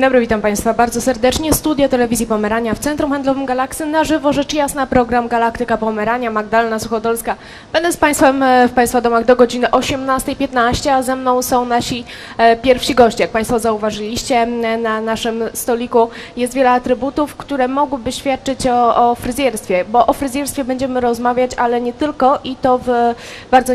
Dzień dobry, witam Państwa bardzo serdecznie. Studio Telewizji Pomerania w Centrum Handlowym Galaksy. Na żywo, rzecz jasna, program Galaktyka Pomerania. Magdalena Suchodolska. Będę z Państwem e, w Państwa domach do godziny 18.15, a ze mną są nasi e, pierwsi goście. Jak Państwo zauważyliście, na naszym stoliku jest wiele atrybutów, które mogłyby świadczyć o, o fryzjerstwie, bo o fryzjerstwie będziemy rozmawiać, ale nie tylko i to w bardzo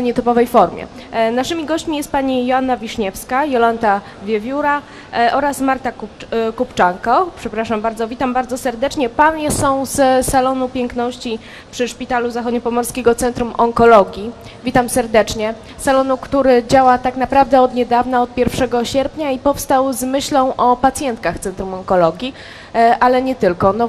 nietypowej formie. E, Naszymi gośćmi jest pani Joanna Wiśniewska, Jolanta Wiewióra e, oraz Marta e, Kupczanko. Przepraszam bardzo, witam bardzo serdecznie. Panie są z Salonu Piękności przy Szpitalu Zachodniopomorskiego Centrum Onkologii. Witam serdecznie. Salonu, który działa tak naprawdę od niedawna, od 1 sierpnia i powstał z myślą o pacjentkach Centrum Onkologii, e, ale nie tylko. No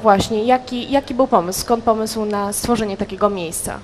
właśnie, jaki, jaki był pomysł? Skąd pomysł na stworzenie takiego miejsca?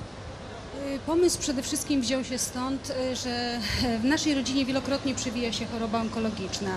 Pomysł przede wszystkim wziął się stąd, y, że w naszej rodzinie wielokrotnie przewija się choroba onkologiczna.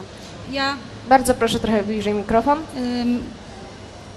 Ja, Bardzo proszę trochę bliżej mikrofon.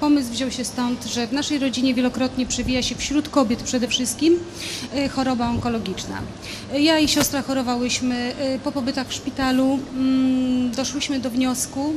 pomysł wziął się stąd, że w naszej rodzinie wielokrotnie przewija się wśród kobiet przede wszystkim y, choroba onkologiczna. Ja i siostra chorowałyśmy po pobytach w szpitalu, mm, doszłyśmy do wniosku,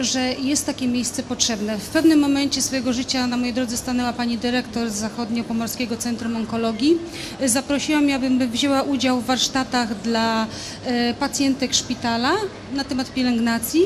że jest takie miejsce potrzebne. W pewnym momencie swojego życia na mojej drodze stanęła pani dyrektor z Zachodniopomorskiego Centrum Onkologii. Zaprosiła mnie, abym wzięła udział w warsztatach dla e, pacjentek szpitala na temat pielęgnacji.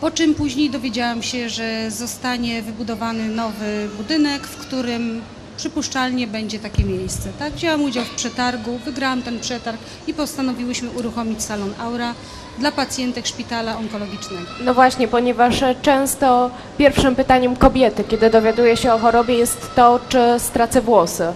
Po czym później dowiedziałam się, że zostanie wybudowany nowy budynek, w którym przypuszczalnie będzie takie miejsce. Tak? Wzięłam udział w przetargu, wygrałam ten przetarg i postanowiłyśmy uruchomić salon Aura dla pacjentek szpitala onkologicznego. No właśnie, ponieważ często pierwszym pytaniem kobiety, kiedy dowiaduje się o chorobie, jest to, czy stracę włosy.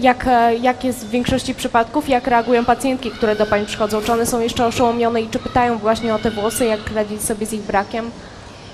Jak, jak jest w większości przypadków, jak reagują pacjentki, które do Pani przychodzą? Czy one są jeszcze oszołomione i czy pytają właśnie o te włosy, jak radzić sobie z ich brakiem?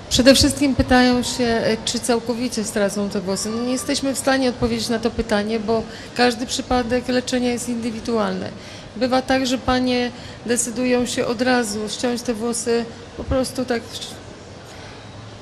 Przede wszystkim pytają się, e, czy całkowicie stracą te włosy. No nie jesteśmy w stanie odpowiedzieć na to pytanie, bo każdy przypadek leczenia jest indywidualny. Bywa tak, że panie decydują się od razu ściąć te włosy po prostu tak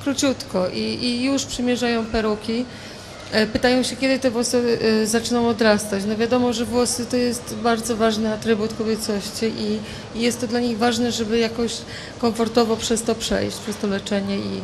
króciutko i, i już przymierzają peruki. E, Pytają się, kiedy te włosy e, zaczną odrastać. No wiadomo, że włosy to jest bardzo ważny atrybut kobiecości i, i jest to dla nich ważne, żeby jakoś komfortowo przez to przejść, przez to leczenie i,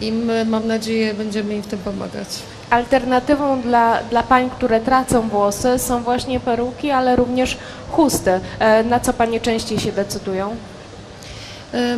e, i my, mam nadzieję, będziemy im w tym pomagać. Alternatywą dla, dla pań, które tracą włosy, są właśnie peruki, ale również chusty. Na co Panie częściej się decydują?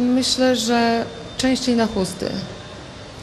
Myślę, że częściej na chusty.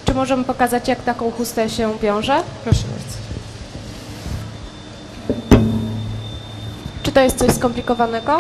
Czy możemy pokazać, jak taką chustę się wiąże? Proszę bardzo. Czy to jest coś skomplikowanego?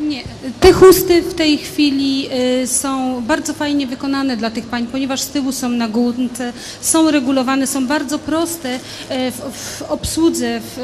Nie, te chusty w tej chwili y, są bardzo fajnie wykonane dla tych pań, ponieważ z tyłu są na górce, są regulowane, są bardzo proste y, w, w obsłudze, w,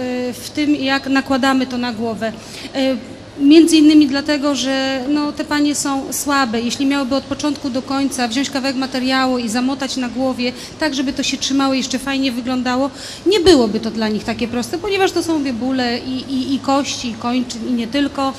w tym jak nakładamy to na głowę. Y, Między innymi dlatego, że no, te panie są słabe. Jeśli miałyby od początku do końca wziąć kawałek materiału i zamotać na głowie, tak żeby to się trzymało i jeszcze fajnie wyglądało, nie byłoby to dla nich takie proste, ponieważ to są obie bóle i, i, i kości, i kończyn, i nie tylko.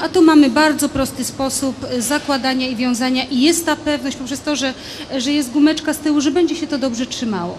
A tu mamy bardzo prosty sposób zakładania i wiązania i jest ta pewność poprzez to, że, że jest gumeczka z tyłu, że będzie się to dobrze trzymało.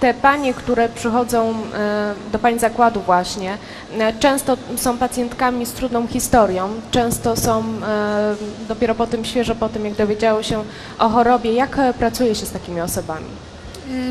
Te panie, które przychodzą e, do pań zakładu właśnie, e, często są pacjentkami z trudną historią, często są e, dopiero po tym, świeżo po tym, jak dowiedziały się o chorobie. Jak pracuje się z takimi osobami?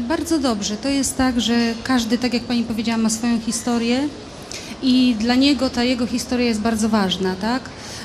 Bardzo dobrze. To jest tak, że każdy, tak jak Pani powiedziała, ma swoją historię i dla niego ta jego historia jest bardzo ważna, tak?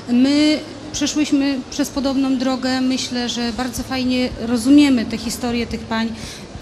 My przeszłyśmy przez podobną drogę. Myślę, że bardzo fajnie rozumiemy tę historię tych pań.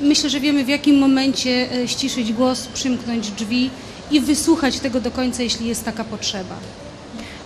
Myślę, że wiemy w jakim momencie e, ściszyć głos, przymknąć drzwi i wysłuchać tego do końca, jeśli jest taka potrzeba.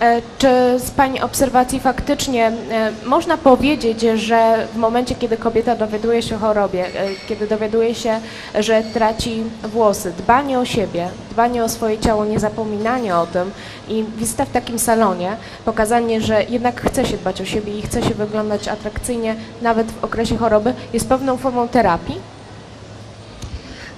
E, Czy z Pani obserwacji faktycznie e, można powiedzieć, że w momencie, kiedy kobieta dowiaduje się o chorobie, kiedy dowiaduje się, że traci włosy, dbanie o siebie, dbanie o swoje ciało, niezapominanie o tym i wizyta w takim salonie, pokazanie, że jednak chce się dbać o siebie i chce się wyglądać atrakcyjnie nawet w okresie choroby, jest pewną formą terapii?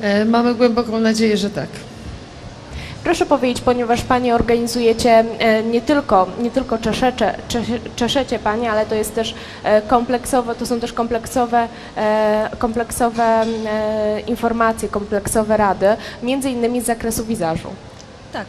E, Mamy głęboką nadzieję, że tak. Proszę powiedzieć, ponieważ Panie organizujecie e, nie tylko, nie tylko czeszecze, czesze- czeszecie Panie, ale to jest też e, kompleksowe, to są też kompleksowe, kompleksowe informacje, kompleksowe rady, między innymi z zakresu wizażu. Tak.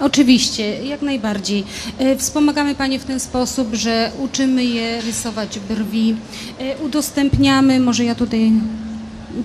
Oczywiście, jak najbardziej. Wspomagamy Panie w ten sposób, że uczymy je rysować brwi, udostępniamy, może ja tutaj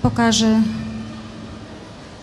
pokażę.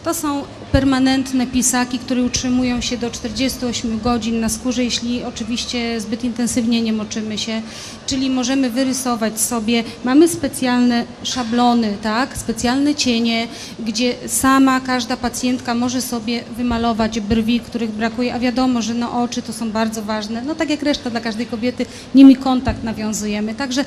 To są permanentne pisaki, które utrzymują się do 48 godzin na skórze, jeśli oczywiście zbyt intensywnie nie moczymy się, czyli możemy wyrysować sobie, mamy specjalne szablony, tak, specjalne cienie, gdzie sama każda pacjentka może sobie wymalować brwi, których brakuje, a wiadomo, że no oczy to są bardzo ważne, no tak jak reszta dla każdej kobiety, nimi kontakt nawiązujemy, także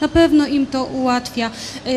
na pewno im to ułatwia. Yy,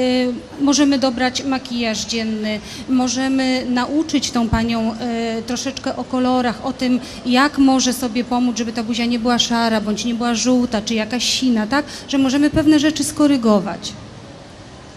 możemy dobrać makijaż dzienny, możemy nauczyć tą panią y, troszeczkę o kolorach, o tym, jak może sobie pomóc, żeby ta buzia nie była szara, bądź nie była żółta, czy jakaś sina, tak? Że możemy pewne rzeczy skorygować.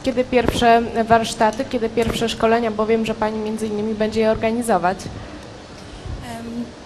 Kiedy pierwsze warsztaty, kiedy pierwsze szkolenia, bo wiem, że Pani między innymi będzie je organizować.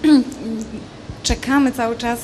Czekamy cały czas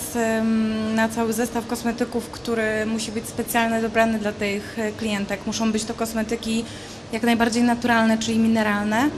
na cały zestaw kosmetyków, który musi być specjalnie dobrany dla tych e, klientek. Muszą być to kosmetyki jak najbardziej naturalne, czyli mineralne.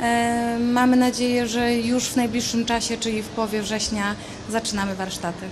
Em, Mamy nadzieję, że już w najbliższym czasie, czyli w połowie września, zaczynamy warsztaty.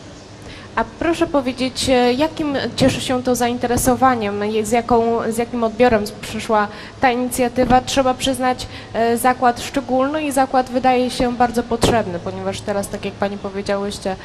A proszę powiedzieć, e, jakim cieszy się to zainteresowaniem, z, jaką, z jakim odbiorem przyszła ta inicjatywa? Trzeba przyznać, e, zakład szczególny i zakład wydaje się bardzo potrzebny, ponieważ teraz, tak jak Pani powiedziałyście, e,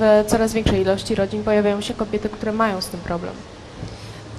w coraz większej ilości rodzin pojawiają się kobiety, które mają z tym problem.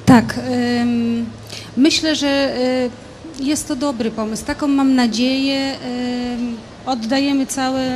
Tak, myślę, że jest to dobry pomysł. Taką mam nadzieję. Oddajemy całe,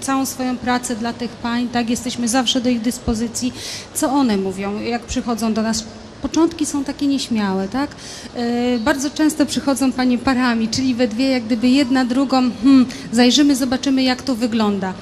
całą swoją pracę dla tych pań, tak, jesteśmy zawsze do ich dyspozycji. Co one mówią, jak przychodzą do nas? Początki są takie nieśmiałe, tak? Y, bardzo często przychodzą panie parami, czyli we dwie, jak gdyby jedna drugą, hmm, zajrzymy, zobaczymy, jak to wygląda.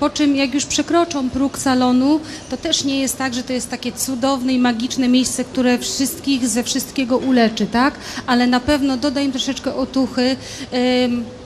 Po czym jak już przekroczą próg salonu, to też nie jest tak, że to jest takie cudowne i magiczne miejsce, które wszystkich ze wszystkiego uleczy, tak? Ale na pewno doda im troszeczkę otuchy.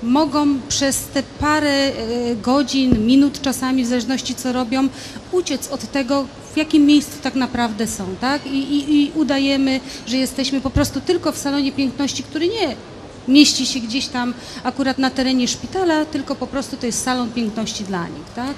Mogą przez te parę y, godzin, minut czasami, w zależności co robią, uciec od tego, w jakim miejscu tak naprawdę są, tak? I, i, I udajemy, że jesteśmy po prostu tylko w salonie piękności, który nie mieści się gdzieś tam akurat na terenie szpitala, tylko po prostu to jest salon piękności dla nich, tak?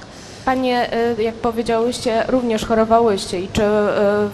Panie, e, jak powiedziałyście, również chorowałyście i czy e,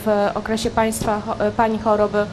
w okresie państwa, e, Pani choroby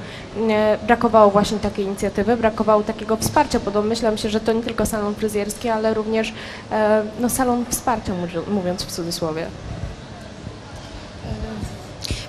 brakowało właśnie takiej inicjatywy, brakowało takiego wsparcia, bo domyślam się, że to nie tylko salon fryzjerski, ale również no, salon wsparcia, mówi- mówiąc w cudzysłowie.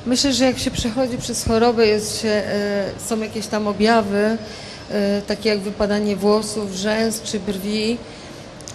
Myślę, że jak się przechodzi przez chorobę, jest się, są jakieś tam objawy, takie jak wypadanie włosów, rzęs czy brwi.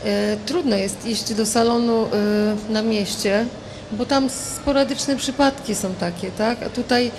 E, Trudno jest iść do salonu e, na mieście, bo tam sporadyczne przypadki są takie, tak? A tutaj,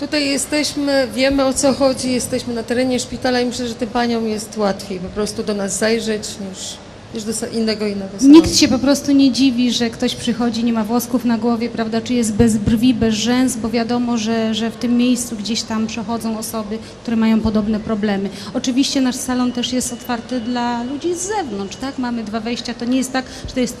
tutaj jesteśmy, wiemy o co chodzi, jesteśmy na terenie szpitala i myślę, że tym paniom jest łatwiej po prostu do nas zajrzeć niż, niż do innego innego salonu. Nikt się po prostu nie dziwi, że ktoś przychodzi, nie ma włosków na głowie, prawda, czy jest bez brwi, bez rzęs, bo wiadomo, że, że w tym miejscu gdzieś tam przechodzą osoby, które mają podobne problemy. Oczywiście nasz salon też jest otwarty dla ludzi z zewnątrz, tak? Mamy dwa wejścia, to nie jest tak, że to jest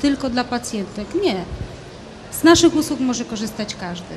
tylko dla pacjentek. Nie. Z naszych usług może korzystać każdy.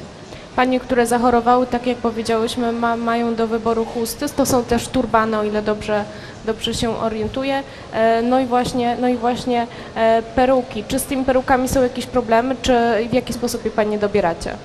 Panie, które zachorowały, tak jak powiedziałyśmy, ma, mają do wyboru chusty, to są też turbany, o ile dobrze, dobrze się orientuję. E, No i właśnie, no i właśnie e, peruki. Czy z tymi perukami są jakieś problemy, czy w jaki sposób je Panie dobieracie?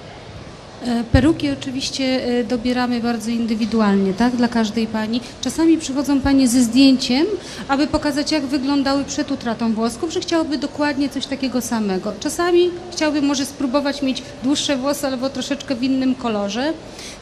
E, Peruki oczywiście e, dobieramy bardzo indywidualnie, tak, dla każdej pani. Czasami przychodzą panie ze zdjęciem, aby pokazać, jak wyglądały przed utratą włosków, że chciałyby dokładnie coś takiego samego. Czasami chciałyby może spróbować mieć dłuższe włosy, albo troszeczkę w innym kolorze.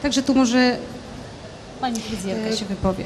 Także tu może pani fryzjerka E, się wypowie.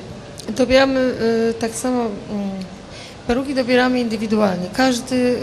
Dobieramy tak samo, mm, peruki dobieramy indywidualnie. Każdy,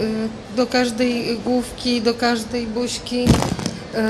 do każdej główki, do każdej buźki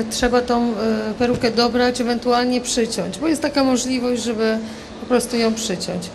trzeba tą y, perukę dobrać, ewentualnie przyciąć, bo jest taka możliwość, żeby po prostu ją przyciąć.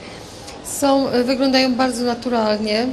Są, y, wyglądają bardzo naturalnie.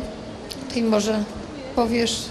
Ty może powiesz,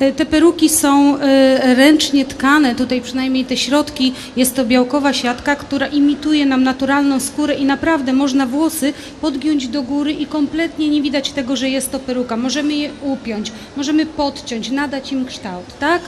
E, Te peruki są e, ręcznie tkane, tutaj przynajmniej te środki, jest to białkowa siatka, która imituje nam naturalną skórę i naprawdę można włosy podgiąć do góry i kompletnie nie widać tego, że jest to peruka. Możemy je upiąć, możemy podciąć, nadać im kształt, tak?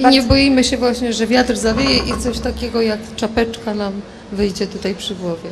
I nie boimy się właśnie, że wiatr zawieje i coś takiego jak czapeczka nam wyjdzie tutaj przy głowie.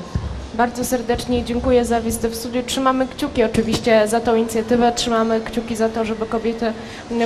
Bardzo serdecznie dziękuję za wizytę w studiu. Trzymamy kciuki oczywiście za tą inicjatywę, trzymamy kciuki za to, żeby kobiety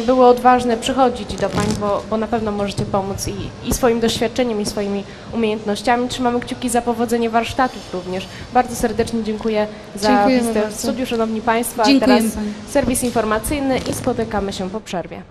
były odważne przychodzić do Pań, bo, bo na pewno możecie pomóc i, i swoim doświadczeniem, i swoimi umiejętnościami. Trzymamy kciuki za powodzenie warsztatów również. Bardzo serdecznie dziękuję za Dziękujemy wizytę w bardzo. studiu, Szanowni Państwo. A Dziękujemy teraz serwis informacyjny i spotykamy się po przerwie.